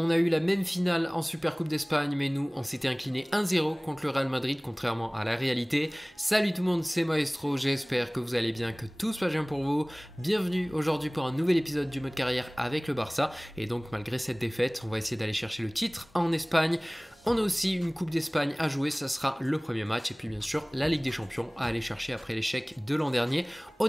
On a eu la même finale en Super Coupe d'Espagne, mais nous, on s'était incliné 1-0 contre le Real Madrid, contrairement à la réalité. Salut tout le monde, c'est Maestro, j'espère que vous allez bien, que tout passe bien pour vous. Bienvenue aujourd'hui pour un nouvel épisode du mode carrière avec le Barça. Et donc, malgré cette défaite, on va essayer d'aller chercher le titre en Espagne. On a aussi une Coupe d'Espagne à jouer, ça sera le premier match. Et puis bien sûr, la Ligue des Champions à aller chercher après l'échec de l'an dernier. Au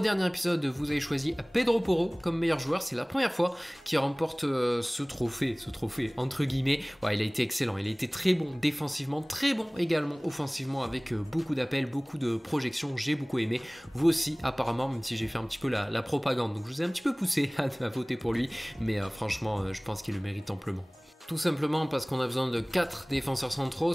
dernier épisode, vous avez choisi Pedro Porro comme meilleur joueur. C'est la première fois qu'il remporte euh, ce trophée, ce trophée entre guillemets. Il a été excellent, il a été très bon défensivement, très bon également offensivement avec euh, beaucoup d'appels, beaucoup de projections. J'ai beaucoup aimé. Vous aussi, apparemment, même si j'ai fait un petit peu la, propagande. Donc je vous ai un petit peu poussé à, voter pour lui. Mais euh, franchement, je pense qu'il le mérite amplement. Tout simplement parce qu'on a besoin de 4 défenseurs centraux.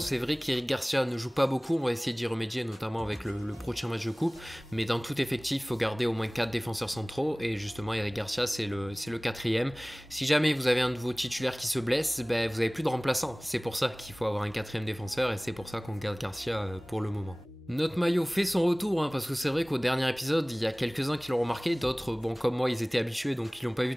C'est vrai qu'Eric Garcia ne joue pas beaucoup. On va essayer d'y remédier, notamment avec le, prochain match de coupe. Mais dans tout effectif, il faut garder au moins 4 défenseurs centraux. Et justement, Eric Garcia, c'est le, quatrième. Si jamais vous avez un de vos titulaires qui se blesse, ben, vous n'avez plus de remplaçant. C'est pour ça qu'il faut avoir un quatrième défenseur. Et c'est pour ça qu'on garde Garcia euh, pour le moment. Notre maillot fait son retour, hein, parce que c'est vrai qu'au dernier épisode, il y a quelques-uns qui l'ont remarqué, d'autres, bon, comme moi, ils étaient habitués, donc ils l'ont pas vu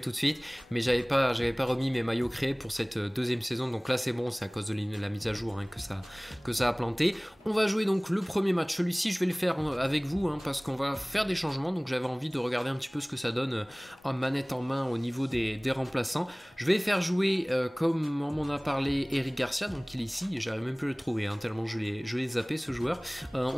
tout de suite. Mais j'avais pas, j'avais pas remis mes maillots créés pour cette euh, deuxième saison, donc là c'est bon, c'est à cause de la mise à jour hein, que ça, a planté. On va jouer donc le premier match. Celui-ci, je vais le faire euh, avec vous, hein, parce qu'on va faire des changements, donc j'avais envie de regarder un petit peu ce que ça donne euh, en manette en main au niveau des, remplaçants. Je vais faire jouer, comme on m'en a parlé, Eric Garcia, donc il est ici, j'arrive même à le trouver, tellement je l'ai, zappé ce joueur.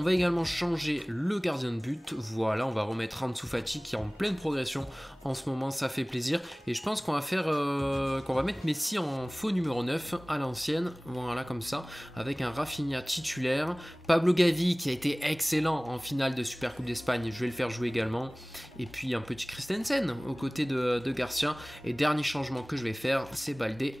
Va également changer le gardien de but. Voilà, on va remettre Ansu Fati qui est en pleine progression en ce moment, ça fait plaisir. Et je pense qu'on va faire, euh, qu'on mettre Messi en faux numéro 9 à l'ancienne, voilà comme ça, avec un Rafinha titulaire. Pablo Gavi qui a été excellent en finale de Super Coupe d'Espagne, je vais le faire jouer également. Et puis un petit Christensen aux côtés de, de Garcia. Et dernier changement que je vais faire, c'est Baldé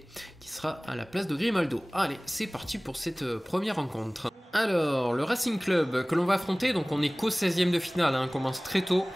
qui sera à la place de Grimaldo. Allez, c'est parti pour cette euh, première rencontre. Alors, le Racing Club que l'on va affronter, donc on est qu'au 16e de finale, hein, on commence très tôt,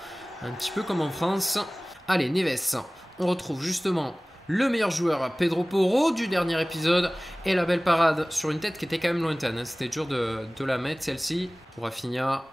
un petit peu comme en France. Allez, Neves, on retrouve justement le meilleur joueur, Pedro Porro, du dernier épisode, et la belle parade sur une tête qui était quand même lointaine, hein. c'était dur de, la mettre celle-ci. Pour Rafinha,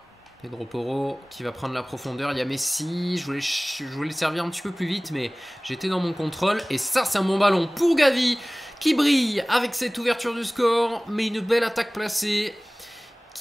Pedro Porro qui va prendre la profondeur, il y a Messi, je voulais, je voulais servir un petit peu plus vite, mais j'étais dans mon contrôle, et ça c'est un bon ballon pour Gavi, qui brille avec cette ouverture du score, mais une belle attaque placée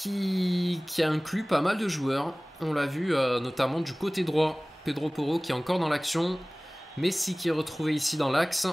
qui, a inclus pas mal de joueurs. On l'a vu euh, notamment du côté droit, Pedro Porro qui est encore dans l'action, Messi qui est retrouvé ici dans l'axe,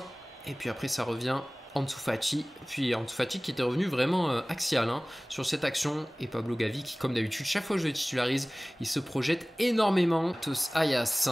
et puis après ça revient Ansu Fati, puis Ansu Fati qui était revenu vraiment euh, axial hein, sur cette action, et Pablo Gavi qui comme d'habitude chaque fois que je le titularise, il se projette énormément. Tous Ayas,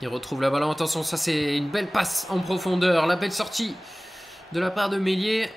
il retrouve la balle, attention ça c'est une belle passe en profondeur, la belle sortie de la part de Mélier,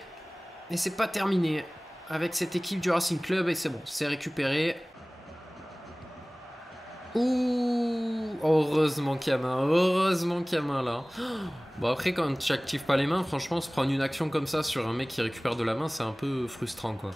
et c'est pas terminé avec cette équipe du Racing Club et c'est bon, c'est récupéré. Ouh, heureusement qu'il y a main, heureusement qu'il y a main là. Bon après quand tu actives pas les mains, franchement se prendre une action comme ça sur un mec qui récupère de la main, c'est un peu frustrant quoi.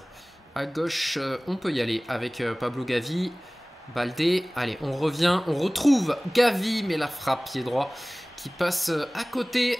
À gauche, euh, on peut y aller avec euh, Pablo Gavi. Baldé, allez, on revient, on retrouve Gavi, mais la frappe pied droit qui passe euh, à côté.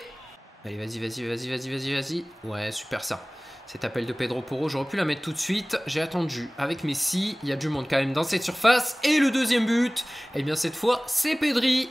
Allez, vas-y, vas-y, vas-y, vas-y, vas-y, vas-y. Ouais, super ça. Cet appel de Pedro Porro, j'aurais pu la mettre tout de suite. J'ai attendu avec Messi. Il y a du monde quand même dans cette surface. Et le deuxième but, eh bien cette fois, c'est Pedri.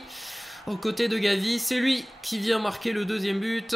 Aux côtés de Gavi, c'est lui qui vient marquer le deuxième but.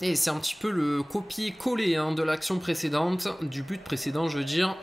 Et c'est un petit peu le copier-coller hein, de l'action précédente, du but précédent, je veux dire.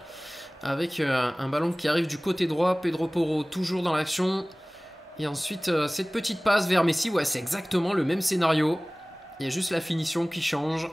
Avec euh, un ballon qui arrive du côté droit, Pedro Porro toujours dans l'action. Et ensuite, euh, cette petite passe vers Messi, ouais, c'est exactement le même scénario. Il y a juste la finition qui change.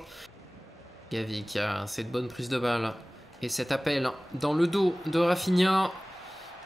Gavi a cette bonne prise de balle. Et cet appel dans le dos de Rafinha.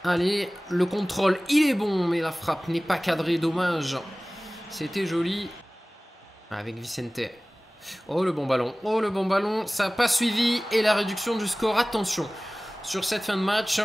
Allez, le contrôle, il est bon, mais la frappe n'est pas cadrée, dommage. C'était joli. Avec Vicente. Oh, le bon ballon. Oh, le bon ballon. Ça n'a pas suivi. Et la réduction du score. Attention. Sur cette fin de match,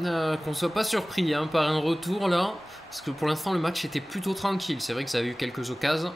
euh, qu'on ne soit pas surpris hein, par un retour là. Parce que pour l'instant, le match était plutôt tranquille. C'est vrai que ça a eu quelques occasions.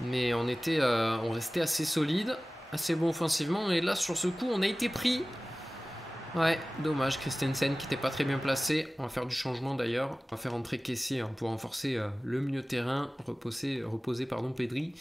Mais on, était, euh, on restait assez solide assez bon offensivement. Et là, sur ce coup, on a été pris. Ouais, dommage. Christensen qui n'était pas très bien placé. On va faire du changement d'ailleurs. On va faire entrer Kessier hein, pour renforcer euh, le milieu terrain. Reposer, reposer pardon, Pedri.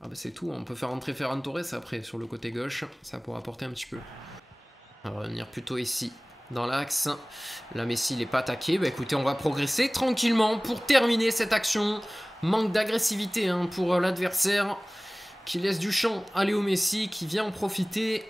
Ah bah c'est tout. On peut faire entrer Ferran Torres après sur le côté gauche. Ça pourra apporter un petit peu. On va revenir plutôt ici dans l'axe. Là, Messi, il n'est pas attaqué. Bah écoutez, on va progresser tranquillement pour terminer cette action. Manque d'agressivité hein, pour euh, l'adversaire. Qui laisse du champ à Léo Messi, qui vient en profiter.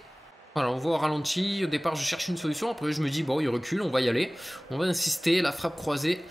Voilà, on voit au ralenti. Au départ, je cherche une solution. Après, je me dis, bon, il recule, on va y aller. On va insister. La frappe croisée.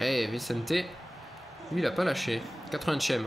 Eh, Vicente. Lui, il a pas lâché. 80ème.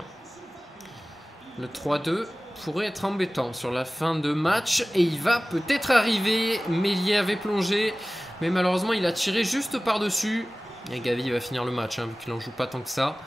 Le 3-2 pourrait être embêtant sur la fin de match. Et il va peut-être arriver. Mélier avait plongé. Mais malheureusement, il a tiré juste par-dessus. Et Gavi va finir le match, hein, vu qu'il n'en joue pas tant que ça.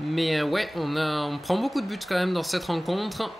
Mais euh, ouais, on, prend beaucoup de buts quand même dans cette rencontre.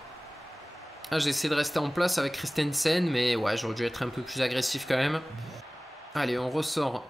Ah, J'ai essayé de rester en place avec Christensen, mais ouais, j'aurais dû être un peu plus agressif quand même. Allez, on ressort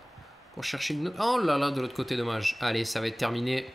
pour chercher une... Oh là là, de l'autre côté, dommage. Allez, ça va être terminé.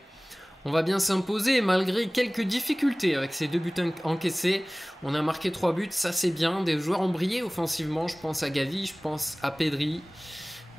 On va bien s'imposer malgré quelques difficultés avec ces deux buts encaissés. On a marqué trois buts, ça c'est bien. Des joueurs ont brillé offensivement. Je pense à Gavi, je pense à Pedri.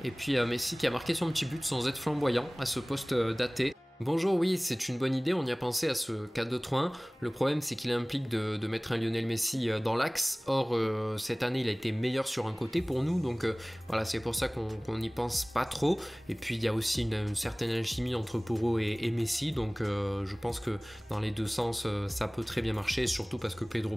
Et puis à Messi qui a marqué son petit but sans être flamboyant à ce poste euh, daté. Bonjour, oui, c'est une bonne idée, on y a pensé à ce 4-2-3-1. Le problème, c'est qu'il implique de, mettre un Lionel Messi euh, dans l'axe. Or, euh, cette année, il a été meilleur sur un côté pour nous, donc euh, voilà, c'est pour ça qu'on n'y pense pas trop. Et puis, il y a aussi une, certaine alchimie entre Poro et, Messi, donc je pense que dans les deux sens, ça peut très bien marcher, surtout parce que Pedro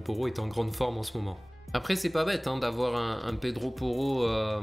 Poro est en grande forme en ce moment. Après, c'est pas bête hein, d'avoir un, Pedro Porro euh,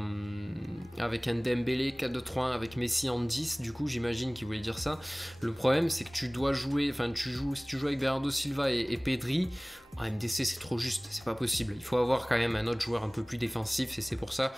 avec un Dembélé 4-2-3-1 avec Messi en 10. Du coup, j'imagine qu'il voulait dire ça. Le problème, c'est que tu dois jouer, enfin, tu joues, si tu joues avec Bernardo Silva et, Pedri, en MDC, c'est trop juste, c'est pas possible. Il faut avoir quand même un autre joueur un peu plus défensif et c'est pour ça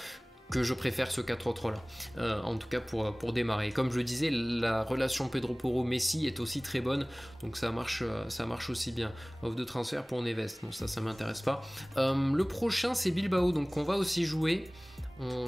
que je préfère ce 4-3-3 là, euh, en tout cas pour, pour démarrer. Comme je le disais, la relation Pedro Porro-Messi est aussi très bonne, donc ça marche, euh, ça marche aussi bien. Off de transfert pour Neves, donc ça, ça m'intéresse pas. Euh, le prochain, c'est Bilbao, donc on va aussi jouer.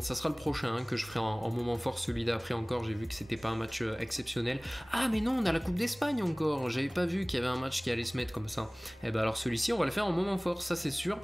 ça sera le prochain hein, que je ferai en, moment fort, celui d'après encore. J'ai vu que c'était pas un match exceptionnel. Ah, mais non, on a la Coupe d'Espagne encore. J'avais pas vu qu'il y avait un match qui allait se mettre comme ça. Et eh ben alors celui-ci, on va le faire en moment fort, ça c'est sûr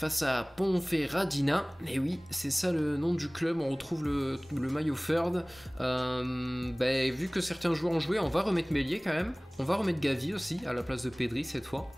face à Ponferradina. Et oui, c'est ça le nom du club, on retrouve le, maillot third. Euh, ben, vu que certains joueurs ont joué, on va remettre Mélier quand même. On va remettre Gavi aussi à la place de Pedri cette fois.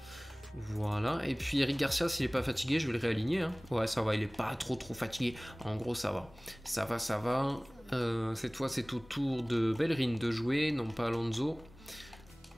Voilà, et puis Eric Garcia, s'il est pas fatigué, je vais le réaligner. Hein. Ouais, ça va, il est pas trop trop fatigué. En gros, ça va. Ça va, ça va. Euh, cette fois, c'est au tour de Bellerin de jouer, non pas Alonso.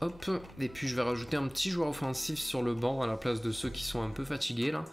Hop, et puis je vais rajouter un petit joueur offensif sur le banc à la place de ceux qui sont un peu fatigués là.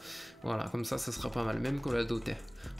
Voilà, comme ça, ça sera pas mal, même qu'on la doté.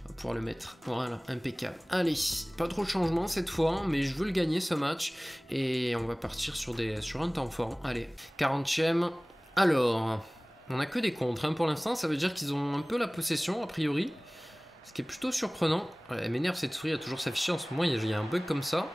On va pouvoir le mettre. Voilà, impeccable. Allez, pas trop de changements cette fois, mais je veux le gagner ce match. Et on va partir sur, des, sur un temps fort. Allez, 40ème. Alors, on a que des contres hein. pour l'instant, ça veut dire qu'ils ont un peu la possession a priori. Ce qui est plutôt surprenant. elle m'énerve cette souris à toujours s'afficher en ce moment, il y, a, un bug comme ça.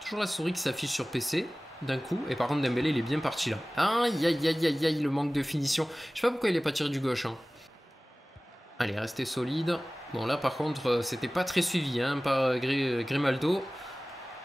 Toujours la souris qui s'affiche sur PC d'un coup. Et par contre, Dembélé, il est bien parti là. Aïe, aïe, aïe, aïe, aïe, le manque de finition. Je sais pas pourquoi il est pas tiré du gauche. Hein. Allez, restez solide. Bon, là, par contre, euh, c'était pas très suivi hein, par euh, Grimaldo.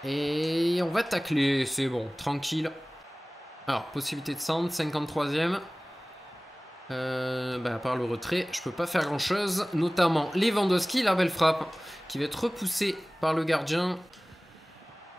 Et on va tacler, c'est bon, tranquille. Alors, possibilité de centre, 53ème. Euh, bah, à part le retrait, je peux pas faire grand chose. Notamment Lewandowski, la belle frappe, qui va être repoussée par le gardien.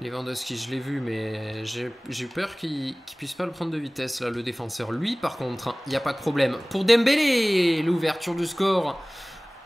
Lewandowski, je l'ai vu, mais j'ai peur qu'il puisse pas le prendre de vitesse, là, le défenseur. Lui, par contre, il hein, n'y a pas de problème. Pour Dembélé, l'ouverture du score.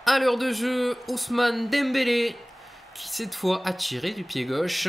À l'heure de jeu, Ousmane Dembélé, qui cette fois a tiré du pied gauche.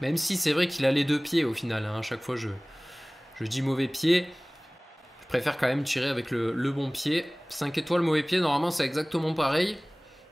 Même si c'est vrai qu'il a les deux pieds au final. Hein, à chaque fois, je, je dis mauvais pied. Je préfère quand même tirer avec le, le bon pied. 5 étoiles, mauvais pied, normalement c'est exactement pareil.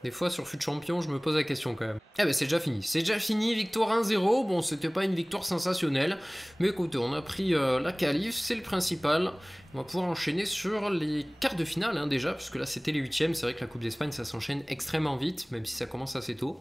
Des fois, sur Fut Champion, je me pose la question quand même. Eh ben, c'est déjà fini. C'est déjà fini, victoire 1-0. Bon, c'était pas une victoire sensationnelle. Mais écoutez, on a pris euh, la qualif, c'est le principal. On va pouvoir enchaîner sur les quarts de finale, hein, déjà, puisque là, c'était les huitièmes. C'est vrai que la Coupe d'Espagne, ça s'enchaîne extrêmement vite, même si ça commence assez tôt.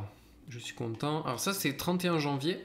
Je suis content. Alors ça, c'est 31 janvier.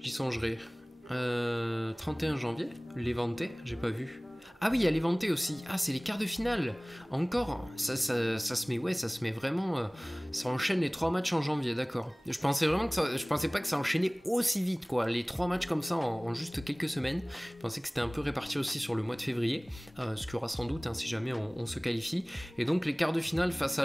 J'y songerai. 31 euh, janvier, l'éventé, j'ai pas vu. Ah oui, il y a l'éventé aussi. Ah, c'est les quarts de finale. Encore. Ça, ça, se met, ouais, ça se met vraiment. Euh, ça enchaîne les trois matchs en janvier, d'accord. Je pensais vraiment que ça, pas que ça enchaînait aussi vite, quoi. Les trois matchs comme ça en, juste quelques semaines. Je pensais que c'était un peu réparti aussi sur le mois de février, euh, ce qu'il y aura sans doute hein, si jamais on, se qualifie. Et donc les quarts de finale face à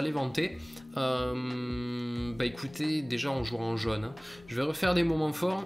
l'éventé. Euh, bah écoutez, déjà on jouera en jaune. Hein. Je vais refaire des moments forts.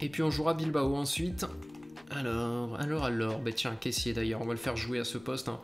Et puis on jouera Bilbao ensuite. Alors, alors, alors, bah tiens, caissier d'ailleurs, on va le faire jouer à ce poste, hein.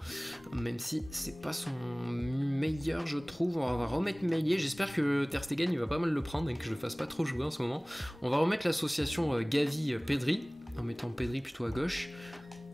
même si c'est pas son meilleur, je trouve. On va remettre Mélier, j'espère que Ter Stegen il va pas mal le prendre et que je le fasse pas trop jouer en ce moment. On va remettre l'association euh, Gavi-Pedri, en mettant Pedri plutôt à gauche.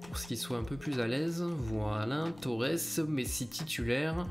pour qu'il soit un peu plus à l'aise. Voilà, Torres, Messi titulaire.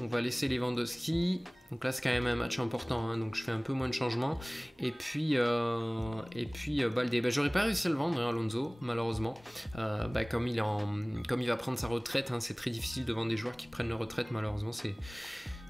On va laisser Lewandowski. Donc là, c'est quand même un match important, hein, donc je fais un peu moins de changements. Et puis, euh, et puis euh, Baldé. Bah, J'aurais pas réussi à le vendre, hein, Alonso, malheureusement. Euh, bah, comme, il va prendre sa retraite, hein, c'est très difficile de vendre des joueurs qui prennent leur retraite, malheureusement. C'est.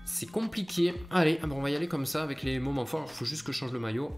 C'est compliqué. Allez, bon, on va y aller comme ça avec les moments forts. Il faut juste que je change le maillot.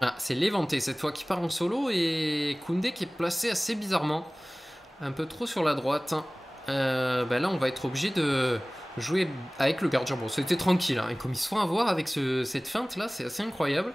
Ah, c'est l'éventé cette fois qui part en solo et Koundé qui est placé assez bizarrement. Un peu trop sur la droite. Euh, bah là, on va être obligé de jouer avec le gardien. Bon, c'était tranquille. Hein. Et comme ils se font avoir avec cette feinte là, c'est assez incroyable.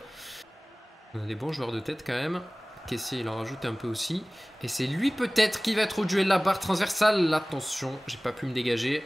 On a des bons joueurs de tête quand même. Kessier, il en rajoute un peu aussi. Et c'est lui peut-être qui va être au duel la barre transversale. Attention, j'ai pas pu me dégager.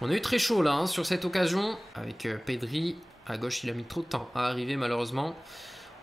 On a eu très chaud là hein, sur cette occasion. Avec euh, Pedri. À gauche, il a mis trop de temps à arriver malheureusement.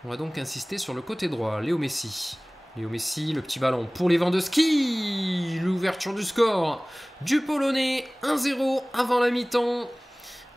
On va donc insister sur le côté droit. Léo Messi. Léo Messi, le petit ballon pour les de ski. L'ouverture du score du Polonais. 1-0 avant la mi-temps.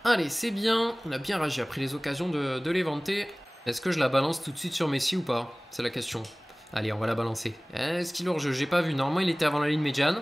Allez, c'est bien. On a bien réagi après les occasions de, de l'éventer. Est-ce que je la balance tout de suite sur Messi ou pas? C'est la question. Allez, on va la balancer. Est-ce qu'il est hors jeu? J'ai pas vu. Normalement, il était avant la ligne médiane.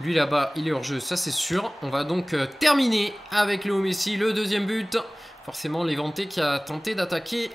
Lui là-bas, il est hors jeu, ça c'est sûr. On va donc euh, terminer avec Léo Messi, le deuxième but. Forcément, l'éventé qui a tenté d'attaquer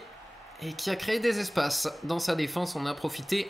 et qui a créé des espaces. Dans sa défense, on a profité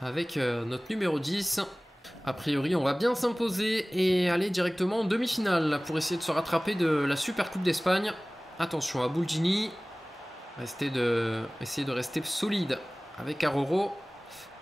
avec euh, notre numéro 10. A priori, on va bien s'imposer et aller directement en demi-finale pour essayer de se rattraper de la Super Coupe d'Espagne. Attention à Bulgini. Rester de... Essayer de rester solide avec Aroro.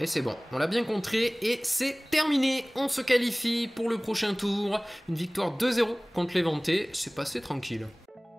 Et c'est bon, on l'a bien contré et c'est terminé. On se qualifie pour le prochain tour. Une victoire 2-0 contre l'Eventé. C'est passé tranquille.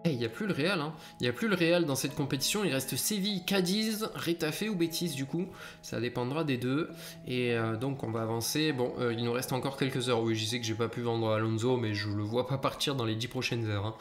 Eh, il n'y a plus le Real, hein. Il n'y a plus le Real dans cette compétition. Il reste Séville, Cadiz, Retafe ou Betis du coup. Ça dépendra des deux. Et euh, donc on va avancer. Bon, euh, il nous reste encore quelques heures. Oui, je sais que j'ai pas pu vendre Alonso, mais je le vois pas partir dans les 10 prochaines heures. Hein.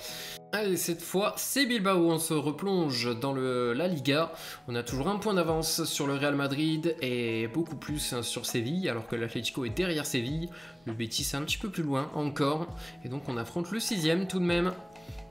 Allez, cette fois, c'est Bilbao. On se replonge dans la Liga. On a toujours un point d'avance sur le Real Madrid et beaucoup plus hein, sur Séville, alors que l'Atlético est derrière Séville. Le Betis est un petit peu plus loin encore. Et donc on affronte le sixième tout de même.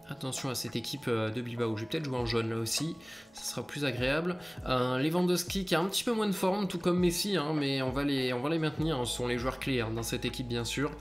Attention à cette équipe euh, de Bilbao. Je vais peut-être jouer en jaune là aussi. Ça sera plus agréable. Euh, Lewandowski qui a un petit peu moins de forme, tout comme Messi, hein, mais on va, les, maintenir. Ce sont les joueurs clés hein, dans cette équipe, bien sûr.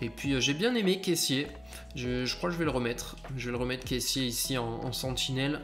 Et puis euh, j'ai bien aimé Caissier. Je, crois que je vais le remettre. Je vais le remettre Caissier ici en, sentinelle.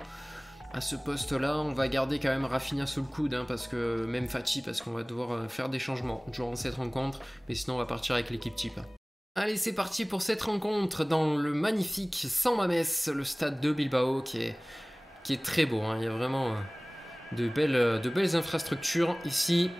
À ce poste-là, on va garder quand même Rafinha sous le coude, hein, parce que même Fati, parce qu'on va devoir faire des changements durant cette rencontre. Mais sinon, on va partir avec l'équipe type. Allez, c'est parti pour cette rencontre dans le magnifique San Mames, le stade de Bilbao qui est, très beau. Hein. Il y a vraiment euh, de belles, euh, de belles infrastructures ici.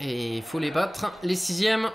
Et il faut les battre. Les sixièmes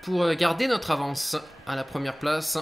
pour euh, garder notre avance à la première place.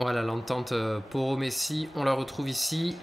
Voilà l'entente pour Messi. On la retrouve ici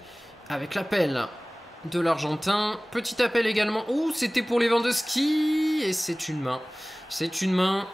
avec l'appel de l'Argentin. Petit appel également. Ouh, c'était pour les vents de ski. Et c'est une main. C'est une main.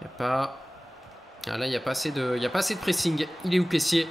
Il a pas... Ah, là, il n'y a, pas assez de... a pas assez de pressing. Il est où, Caissier?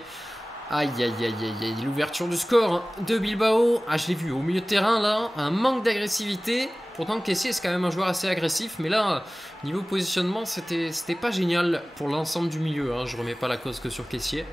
Aïe, aïe, aïe, aïe, aïe. L'ouverture du score hein, de Bilbao. Ah, je l'ai vu au milieu de terrain, là. Un manque d'agressivité. Pourtant, Caissier, c'est quand même un joueur assez agressif. Mais là, niveau positionnement, c'était pas génial pour l'ensemble du milieu. Hein. Je remets pas la cause que sur Caissier.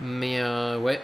Mais euh, ouais.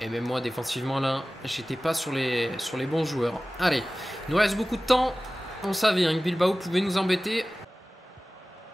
Et même moi, défensivement, là, j'étais pas sur les, sur les bons joueurs. Allez, il nous reste beaucoup de temps. On savait hein, que Bilbao pouvait nous embêter.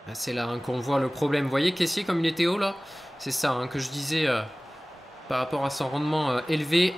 Ah, c'est là hein, qu'on voit le problème. Vous voyez Caissier comme il était haut là? C'est ça hein, que je disais euh, par rapport à son rendement euh, élevé.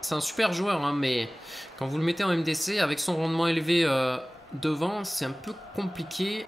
C'est un super joueur, hein, mais quand vous le mettez en MDC avec son rendement élevé euh, devant, c'est un peu compliqué.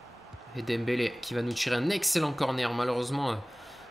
Et Dembélé qui va nous tirer un excellent corner. Malheureusement,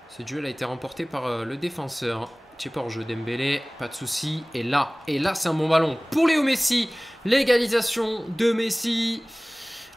ce duel a été remporté par le défenseur. Pas hors jeu Dembélé, pas de souci. Et là, et là c'est un bon ballon pour Léo Messi. L'égalisation de Messi.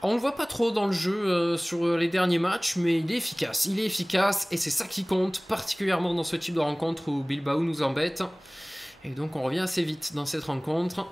On le voit pas trop dans le jeu euh, sur euh, les derniers matchs, mais il est efficace. Il est efficace et c'est ça qui compte, particulièrement dans ce type de rencontre où Bilbao nous embête. Et donc on revient assez vite dans cette rencontre.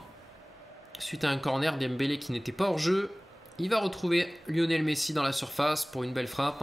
Suite à un corner d'Embélé qui n'était pas hors jeu, il va retrouver Lionel Messi dans la surface pour une belle frappe.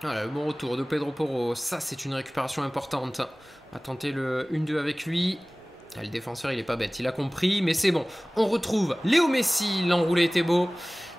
Voilà, le bon retour de Pedro Porro. Ça, c'est une récupération importante. On va tenter le 1-2 avec lui. Ah, le défenseur, il est pas bête. Il a compris, mais c'est bon. On retrouve Léo Messi. L'enroulé était beau.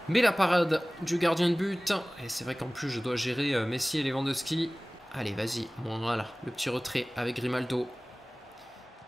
Mais la parade du gardien de but. Et c'est vrai qu'en plus, je dois gérer euh, Messi et Lewandowski. Allez, vas-y. Voilà. Le petit retrait avec Grimaldo.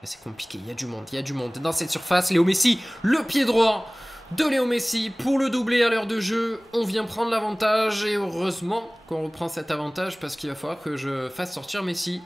C'est compliqué. Il y a du monde. Il y a du monde dans cette surface. Léo Messi, le pied droit de Léo Messi pour le doubler à l'heure de jeu. On vient prendre l'avantage et heureusement qu'on reprend cet avantage parce qu'il va falloir que je fasse sortir Messi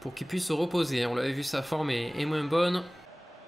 pour qu'il puisse se reposer. On l'avait vu, sa forme est, moins bonne.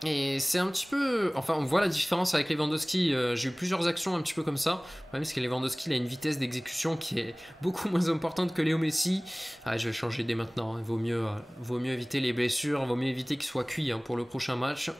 Et c'est un petit peu... Enfin, on voit la différence avec Lewandowski. Euh, j'ai eu plusieurs actions un petit peu comme ça. Le problème, c'est que Lewandowski il a une vitesse d'exécution qui est beaucoup moins importante que Léo Messi. Ah, je vais changer dès maintenant. Il vaut mieux, euh, vaut mieux éviter les blessures. Il vaut mieux éviter qu'il soit cuit hein, pour le prochain match.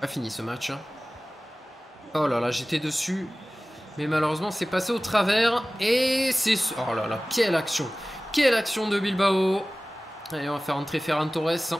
Pas fini ce match. Hein. Oh là là, j'étais dessus. Mais malheureusement, c'est passé au travers. Et c'est... Oh là là, quelle action quelle action de Bilbao Allez, on va faire entrer Ferran Torres. De toute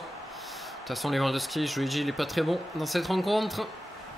façon, Lewandowski, dit, il n'est pas très bon dans cette rencontre.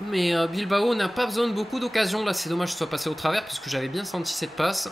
Mais euh, Bilbao n'a pas besoin de beaucoup d'occasions. Là, c'est dommage que ce soit passé au travers, parce que j'avais bien senti cette passe.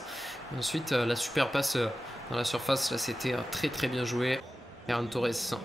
ensuite, euh, la super passe euh, dans la surface, là, c'était très très bien joué. Ferran Torres.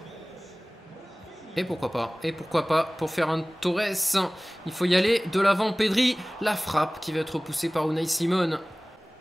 Et pourquoi pas? Et pourquoi pas pour Ferran Torres? Il faut y aller de l'avant. Pedri, la frappe qui va être repoussée par Unai Simon.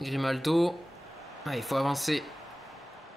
Grimaldo. Ah, il faut avancer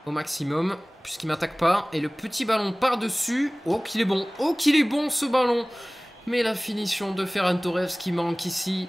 au maximum, puisqu'il m'attaque pas. Et le petit ballon par-dessus. Oh, qu'il est bon. Oh, qu'il est bon, ce ballon. Mais la finition de Ferran Torres qui manque ici.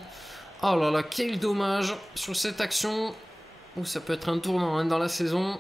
Oh là là, quel dommage sur cette action. Ou ça peut être un tournant hein, dans la saison.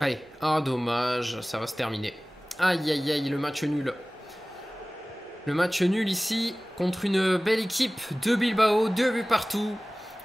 Allez, ah dommage, ça va se terminer. Aïe aïe aïe, le match nul. Le match nul ici contre une belle équipe de Bilbao, deux buts partout.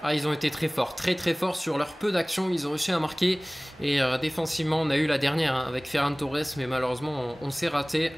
Ah, ils ont été très forts, très très forts sur leur peu d'action. Ils ont réussi à marquer. Et euh, défensivement, on a eu la dernière hein, avec Ferran Torres, mais malheureusement, on, s'est raté.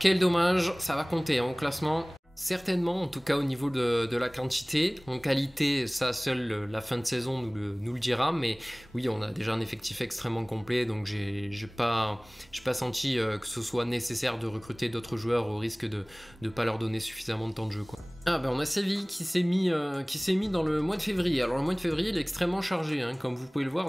Quel dommage, ça va compter hein, au classement. Certainement, en tout cas au niveau de, la quantité. En qualité, ça seul la fin de saison nous le, nous le, dira. Mais oui, on a déjà un effectif extrêmement complet. Donc j'ai pas, pas senti euh, que ce soit nécessaire de recruter d'autres joueurs au risque de ne pas leur donner suffisamment de temps de jeu. Ah ben on a Séville qui s'est mis, euh, mis dans le mois de février. Alors le mois de février il est extrêmement chargé, hein, comme vous pouvez le voir.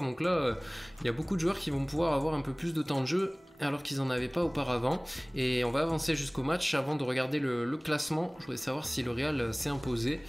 Donc là, euh, il y a beaucoup de joueurs qui vont pouvoir avoir un peu plus de temps de jeu alors qu'ils n'en avaient pas auparavant. Et on va avancer jusqu'au match. Avant de regarder le, classement, je voudrais savoir si le Real euh, s'est imposé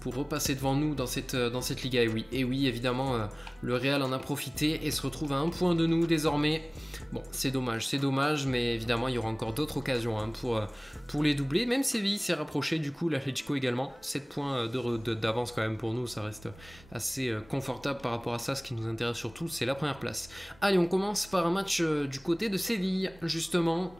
pour repasser devant nous dans cette, euh, dans Liga. Et oui, et évidemment, euh, le Real en a profité et se retrouve à un point de nous désormais. Bon, c'est dommage, c'est dommage, mais évidemment, il y aura encore d'autres occasions hein, pour, pour les doubler. Même Séville s'est rapproché, du coup, l'Atletico également. 7 points d'avance quand même pour nous, ça reste assez confortable par rapport à ça. Ce qui nous intéresse surtout, c'est la première place. Allez, on commence par un match du côté de Séville justement.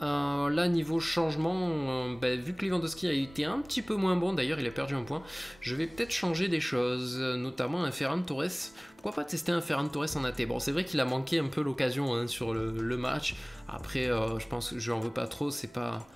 Euh, là, niveau changement, euh, bah, vu que Lewandowski a été un petit peu moins bon, d'ailleurs il a perdu un point, je vais peut-être changer des choses, notamment un Ferran Torres. Pourquoi pas tester un Ferran Torres en AT Bon, c'est vrai qu'il a manqué un peu l'occasion hein, sur le, match. Après, euh, je pense que je n'en veux pas trop, c'est pas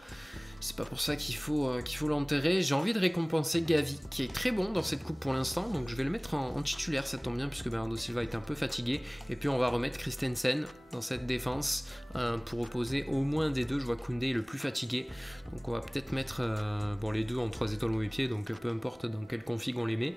c'est pas pour ça qu'il faut, euh, qu'il faut l'enterrer. J'ai envie de récompenser Gavi, qui est très bon dans cette coupe pour l'instant. Donc je vais le mettre en, titulaire, ça tombe bien, puisque Bernardo Silva est un peu fatigué. Et puis on va remettre Christensen dans cette défense euh, pour opposer au moins des deux. Je vois Koundé est le plus fatigué. Donc on va peut-être mettre euh, bon, les deux en 3 étoiles mauvais pied, donc peu importe dans quel config on les met.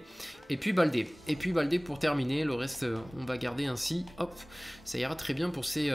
Et puis Baldé. Et puis Baldé pour terminer. Le reste, on va garder ainsi. Hop, ça ira très bien pour ces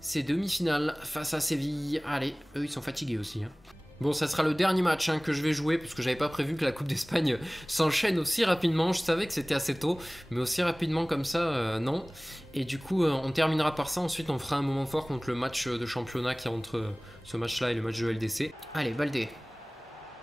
ces demi-finales face à Séville. Allez, eux ils sont fatigués aussi. Hein. Bon, ça sera le dernier match hein, que je vais jouer, parce que j'avais pas prévu que la Coupe d'Espagne s'enchaîne aussi rapidement. Je savais que c'était assez tôt, mais aussi rapidement comme ça, euh, non. Et du coup, euh, on terminera par ça. Ensuite, on fera un moment fort contre le match de championnat qui est entre euh, ce match-là et le match de LDC. Allez, Baldé.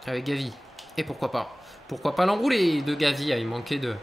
Avec Gavi. Et pourquoi pas Pourquoi pas l'enrouler de Gavi ah, Il manquait de,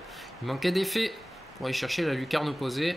il manquait d'effet pour aller chercher la lucarne opposée.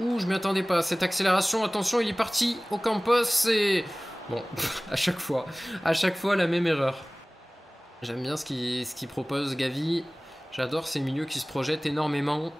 Ouh, je m'y attendais pas. Cette accélération, attention, il est parti au campus et... Bon, à chaque fois. À chaque fois, la même erreur. J'aime bien ce qu'il propose Gavi. J'adore ces milieux qui se projettent énormément.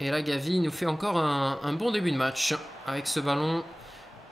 Et là, Gavi nous fait encore un, bon début de match. Avec ce ballon,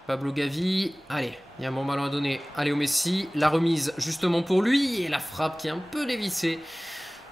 Pablo Gavi. Allez, il y a un bon ballon à donner. Allez au Messi. La remise justement pour lui. Et la frappe qui est un peu dévissée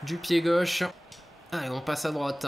du pied gauche. Allez, on passe à droite.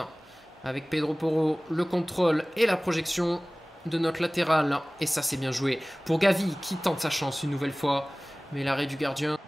Avec Pedro Porro, le contrôle et la projection de notre latéral. Et ça, c'est bien joué. Pour Gavi, qui tente sa chance une nouvelle fois. Mais l'arrêt du gardien.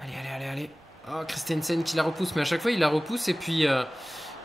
Allez, allez, allez, allez. Oh, Christensen qui la repousse. Mais à chaque fois, il la repousse. Et puis, euh,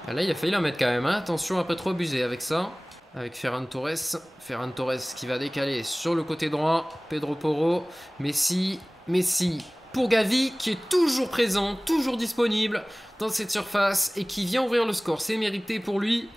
là, il a failli la mettre quand même. Hein. Attention à pas trop abuser avec ça. Avec Ferran Torres. Ferran Torres qui va décaler sur le côté droit. Pedro Porro. Messi. Messi pour Gavi qui est toujours présent, toujours disponible dans cette surface et qui vient ouvrir le score. C'est mérité pour lui.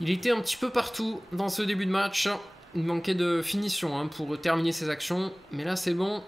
Il était un petit peu partout dans ce début de match. Il manquait de finition hein, pour terminer ses actions. Mais là, c'est bon.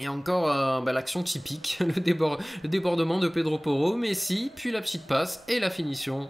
Et encore euh, bah, l'action typique, le, débordement de Pedro Porro, Messi, puis la petite passe et la finition.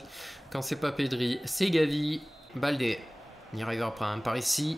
Quand c'est pas Pedri, c'est Gavi, Baldé. On y arrivera après, par ici.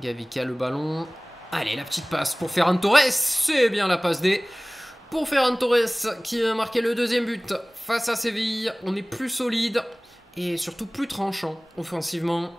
Gavi qui a le ballon. Allez, la petite passe pour Ferran Torres, c'est bien la passe D. Pour Ferran Torres qui a marqué le deuxième but face à Séville. On est plus solide et surtout plus tranchant offensivement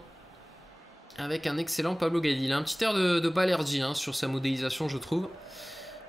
avec un excellent Pablo Gavi. Il a un petit air de, de hein, sur sa modélisation, je trouve.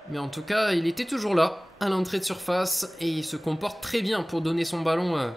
Mais en tout cas, il était toujours là, à l'entrée de surface, et il se comporte très bien pour donner son ballon euh,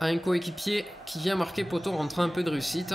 à un coéquipier qui vient marquer poteau, rentrer un peu de réussite.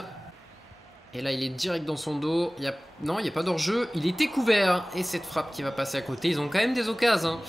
Et là, il est direct dans son dos. Non, il n'y a pas d'hors-jeu. Il était couvert. Et cette frappe qui va passer à côté. Ils ont quand même des occasions. Hein.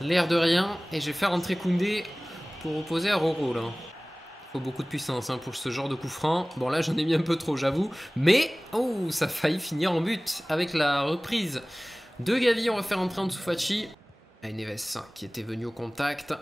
L'air de rien. Et je vais faire entrer Koundé pour opposer à Roro, là. Faut beaucoup de puissance hein, pour ce genre de coup franc. Bon, là, j'en ai mis un peu trop, j'avoue. Mais, oh, ça a failli finir en but avec la reprise de Gavi. On va faire entrer en Fachi. Neves qui était venu au contact.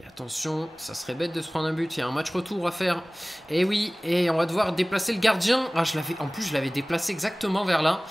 Et attention, ça serait bête de se prendre un but. Il y a un match retour à faire. Et oui, et on va devoir déplacer le gardien. Ah, je l'avais, en plus, je l'avais déplacé exactement vers là.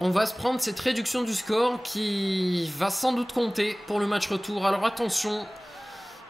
On va se prendre cette réduction du score qui va sans doute compter pour le match retour. Alors attention.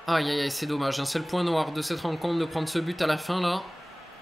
Aïe aïe aïe, c'est dommage. Un seul point noir de cette rencontre de prendre ce but à la fin là.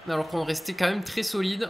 Alors qu'on restait quand même très solide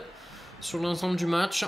sur l'ensemble du match.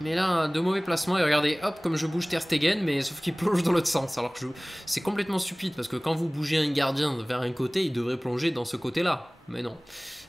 Mais là, de mauvais placements. Et regardez, hop, comme je bouge Ter Stegen, mais sauf qu'il plonge dans l'autre sens. Alors que c'est complètement stupide parce que quand vous bougez un gardien vers un côté, il devrait plonger dans ce côté-là. Mais non,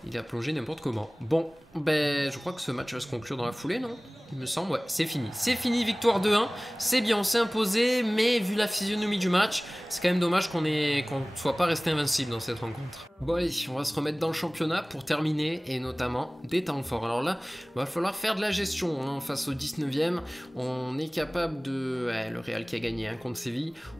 il a plongé n'importe comment. Bon, ben, je crois que ce match va se conclure dans la foulée, non? Il me semble, ouais, c'est fini. C'est fini, victoire 2-1. C'est bien, on s'est imposé, mais vu la physionomie du match, c'est quand même dommage qu'on ne soit pas resté invincible dans cette rencontre. Bon allez, on va se remettre dans le championnat pour terminer, et notamment des temps forts. Alors là, il va falloir faire de la gestion hein, face au 19ème. On est capable de... le Real qui a gagné hein, contre Séville.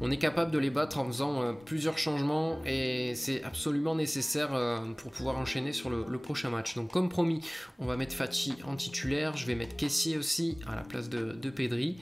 On est capable de les battre en faisant euh, plusieurs changements, et c'est absolument nécessaire euh, pour pouvoir enchaîner sur le, prochain match. Donc comme promis, on va mettre Fati en titulaire, je vais mettre Kessier aussi à la place de, Pedri.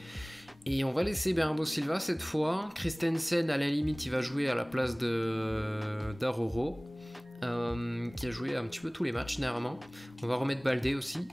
Et on va laisser Bernardo Silva cette fois. Christensen, à la limite, il va jouer à la place de d'Aroro, euh, qui a joué un petit peu tous les matchs, généralement. On va remettre Baldé aussi.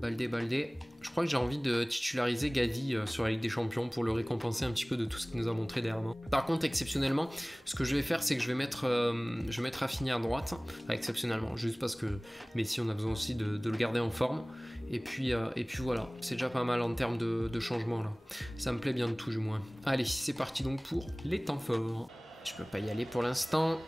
Baldé, Baldé. Je crois que j'ai envie de titulariser Gadi euh, sur la Ligue des Champions pour le récompenser un petit peu de tout ce qu'il nous a montré dernièrement. Par contre, exceptionnellement, ce que je vais faire, c'est que je vais mettre, euh, je vais mettre à droite. exceptionnellement, juste parce que Messi, on a besoin aussi de le garder en forme. Et puis, euh, et puis voilà, c'est déjà pas mal en termes de, changement là. Ça me plaît bien de tout du moins. Allez, c'est parti donc pour les temps forts. Je peux pas y aller pour l'instant.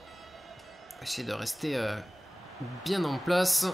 Essayer de rester euh, bien en place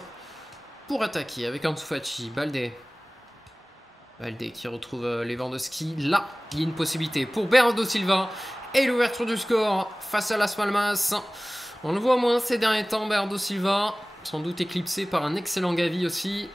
pour attaquer avec Ansu Fati, Baldé. Baldé qui retrouve euh, Lewandowski. Là, il y a une possibilité pour Bernardo Silva. Et l'ouverture du score face à Las Palmas. On le voit moins ces derniers temps, Bernardo Silva. Sans doute éclipsé par un excellent Gavi aussi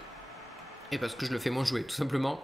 parce que je le fais moins jouer, tout simplement.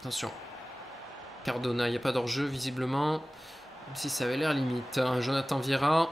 Attention. Cardona, il n'y a pas d'enjeu visiblement. Même si ça avait l'air limite. Hein. Jonathan Vieira.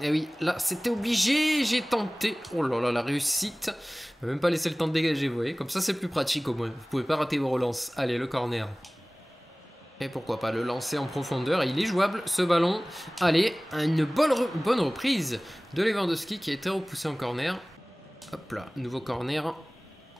Eh oui, là, c'était obligé. J'ai tenté. Oh là là, la réussite. Même pas laissé le temps de dégager, vous voyez. Comme ça, c'est plus pratique au moins. Vous pouvez pas rater vos relances. Allez, le corner. Et pourquoi pas le lancer en profondeur. Il est jouable, ce ballon. Allez, une bonne, bonne reprise de Lewandowski qui a été repoussé en corner. Hop là, nouveau corner.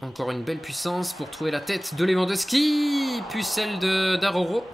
Encore une belle puissance pour trouver la tête de Lewandowski, puis celle d'Aroro.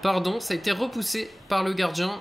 Pardon, ça a été repoussé par le gardien.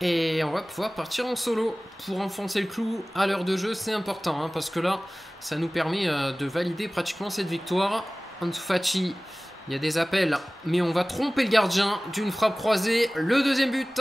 Et on va pouvoir partir en solo pour enfoncer le clou à l'heure de jeu. C'est important hein, parce que là, ça nous permet euh, de valider pratiquement cette victoire. Ansu Fati, il y a des appels, mais on va tromper le gardien d'une frappe croisée. Le deuxième but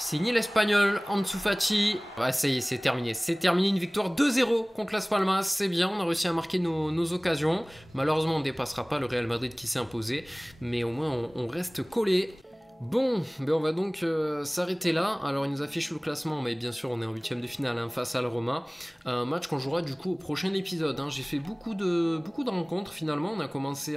Signé l'Espagnol, Ansu Fati. Ouais, ça y est, c'est terminé. C'est terminé, une victoire 2-0 contre Las Palmas. C'est bien, on a réussi à marquer nos, occasions. Malheureusement, on ne dépassera pas le Real Madrid qui s'est imposé. Mais au moins, on, reste collé. Bon, ben on va donc euh, s'arrêter là. Alors il nous affiche le classement, mais bien sûr on est en huitième de finale hein, face à la Roma. Un match qu'on jouera du coup au prochain épisode. Hein. J'ai fait beaucoup de, beaucoup de rencontres finalement. On a commencé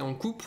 en coupe,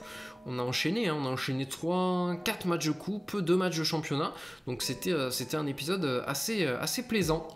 on a enchaîné, hein, on a enchaîné 3, 4 matchs de coupe, 2 matchs de championnat. Donc c'était euh, un épisode assez, euh, assez plaisant,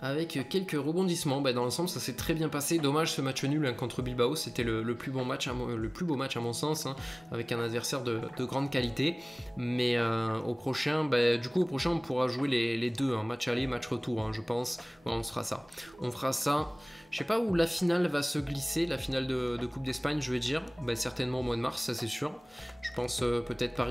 avec quelques rebondissements. Ben, dans l'ensemble, ça s'est très bien passé. Dommage ce match nul hein, contre Bilbao, c'était le, plus bon le plus beau match à mon sens, hein, avec un adversaire de, grande qualité. Mais euh, au prochain, ben, du coup au prochain, on pourra jouer les, deux, match aller, match retour, je pense. on fera ça. On fera ça. Je sais pas où la finale va se glisser, la finale de, Coupe d'Espagne, je vais dire. Bah, certainement au mois de mars, ça c'est sûr. Je pense euh, peut-être par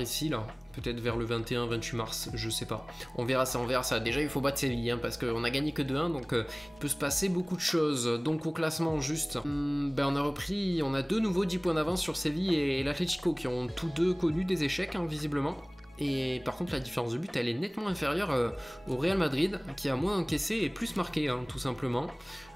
ici, là. Peut-être vers le 21-28 mars, je sais pas. On verra ça, on verra ça. Déjà, il faut battre Séville, hein, parce qu'on a gagné que 2-1, donc euh, il peut se passer beaucoup de choses. Donc au classement, juste, hmm, ben, on a repris, on a deux nouveaux 10 points d'avance sur Séville et, l'Atlético, qui ont tous deux connu des échecs, hein, visiblement. Et par contre, la différence de but, elle est nettement inférieure euh, au Real Madrid, qui a moins encaissé et plus marqué, hein, tout simplement.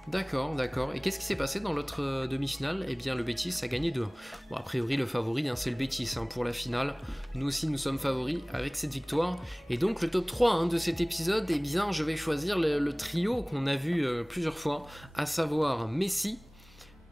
D'accord, d'accord. Et qu'est-ce qui s'est passé dans l'autre euh, demi-finale? Eh bien, le Betis a gagné 2 Bon, a priori, le favori, hein, c'est le Betis hein, pour la finale. Nous aussi, nous sommes favoris avec cette victoire. Et donc, le top 3 hein, de cet épisode, eh bien, je vais choisir le, trio qu'on a vu euh, plusieurs fois, à savoir Messi,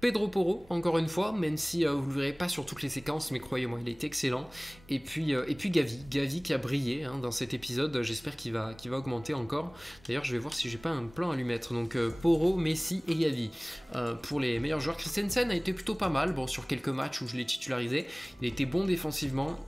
Pedro Porro, encore une fois, même si euh, vous ne le verrez pas sur toutes les séquences, mais croyez-moi, il est excellent. Et puis, euh, et puis Gavi, Gavi qui a brillé hein, dans cet épisode, j'espère qu'il va, va augmenter encore. D'ailleurs, je vais voir si j'ai pas un plan à lui mettre. Donc, euh, Porro, Messi et Gavi. pour les meilleurs joueurs, Christensen a été plutôt pas mal, bon, sur quelques matchs où je l'ai titularisé. Il était bon défensivement.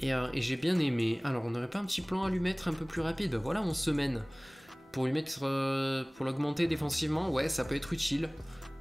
Et, et j'ai bien aimé. Alors, on n'aurait pas un petit plan à lui mettre un peu plus rapide? Voilà, on semaine. Pour lui mettre, pour l'augmenter défensivement, ouais, ça peut être utile.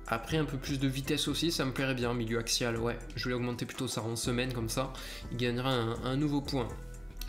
Après, un peu plus de vitesse aussi, ça me plairait bien, milieu axial, ouais. Je vais augmenter plutôt ça en semaine, comme ça, il gagnera un, nouveau point.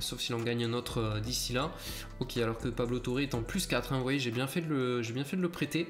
Sauf s'il en gagne un autre euh, d'ici là. Ok, alors que Pablo Torre est en plus 4, hein, vous voyez, j'ai bien, bien fait de le prêter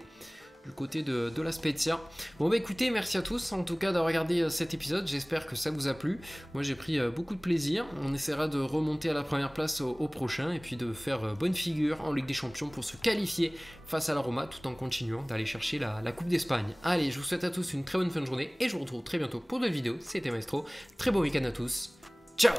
du côté de, la Spezia. Bon bah écoutez, merci à tous en tout cas d'avoir regardé euh, cet épisode, j'espère que ça vous a plu. Moi j'ai pris euh, beaucoup de plaisir, on essaiera de remonter à la première place au, prochain et puis de faire euh, bonne figure en Ligue des Champions pour se qualifier face à la Roma tout en continuant d'aller chercher la, Coupe d'Espagne. Allez, je vous souhaite à tous une très bonne fin de journée et je vous retrouve très bientôt pour de vidéos. C'était Maestro, très beau week-end à tous, ciao